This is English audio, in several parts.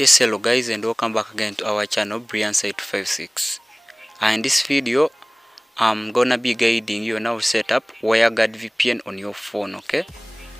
yes hello guys and welcome back again to our channel Brian Site 56 and in this video I'm gonna be guiding you on how to set up WireGuard VPN on your phone okay?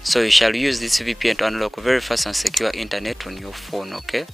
So you shall use this VPN to unlock very fast and secure internet on your phone okay?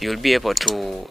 You'll be able to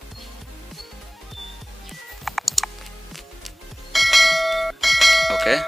okay?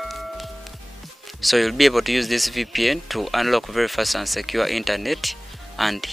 So you'll be able to use this VPN to unlock very fast and secure internet and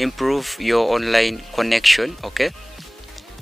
improve your online connection okay?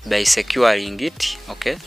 By securing it okay?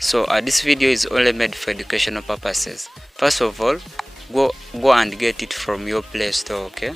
So uh, this video is only made for educational purposes. First of all go go and get it from your play store okay?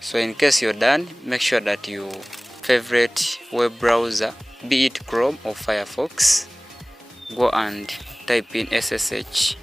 So in case you're done make sure that you favorite web browser be it chrome or firefox go and type in ssh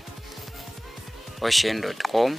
ocean.com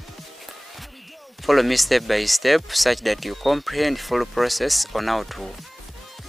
follow me step by step such that you comprehend full process on how to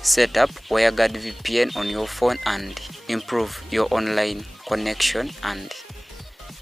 set up WireGuard VPN on your phone and improve your online connection and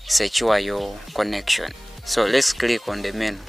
secure your connection. So let's click on the menu.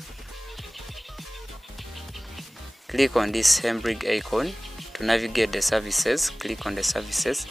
Click on this handbrake icon to navigate the services click on the services.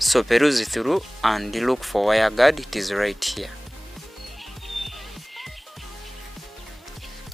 So peruse through and look for WireGuard it is right here.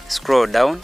Scroll down.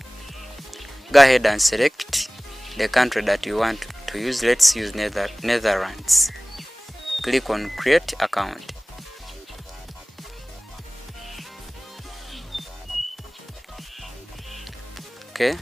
Go ahead and select the country that you want to use. Let's use Nether Netherlands. Click on create account. Okay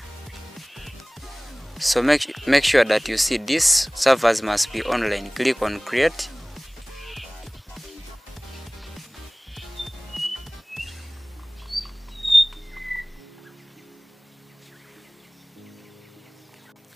so make make sure that you see this servers must be online. Click on create.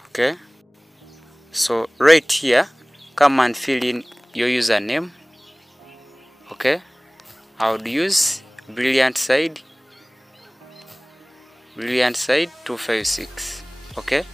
Okay. So right here come and fill in your username. Okay. I would use brilliant side. Brilliant side 256 okay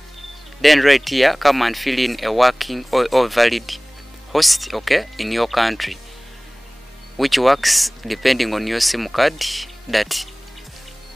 then right here come and fill in a working or, or valid host okay in your country which works depending on your sim card that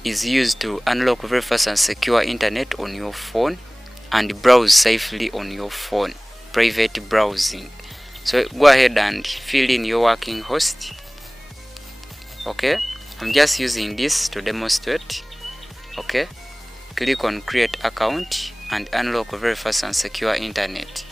is used to unlock very fast and secure internet on your phone and browse safely on your phone private browsing. So go ahead and fill in your working host okay? I'm just using this to demonstrate okay? Click on create account and unlock very fast and secure internet.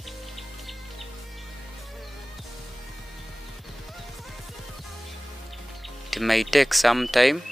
It may take some time.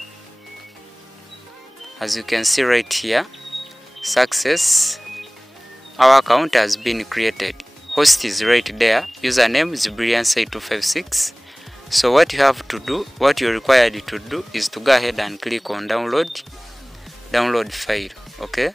As you can see right here success our account has been created. Host is right there. Username is brilliantside256 so what you have to do what you're required to do is to go ahead and click on download download file okay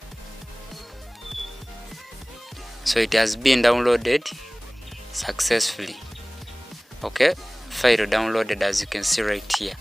so it has been downloaded successfully. Okay file downloaded as you can see right here.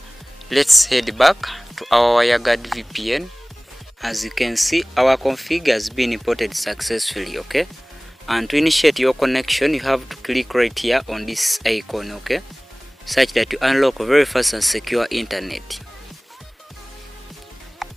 Let's head back to our WireGuard VPN as you can see our config has been imported successfully okay? And to initiate your connection you have to click right here on this icon okay? Such that you unlock very fast and secure internet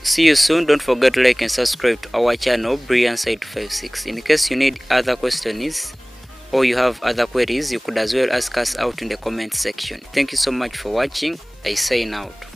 see you soon. Don't forget to like and subscribe to our channel Brianside56. in case you need other questions or you have other queries you could as well ask us out in the comment section. Thank you so much for watching. I sign out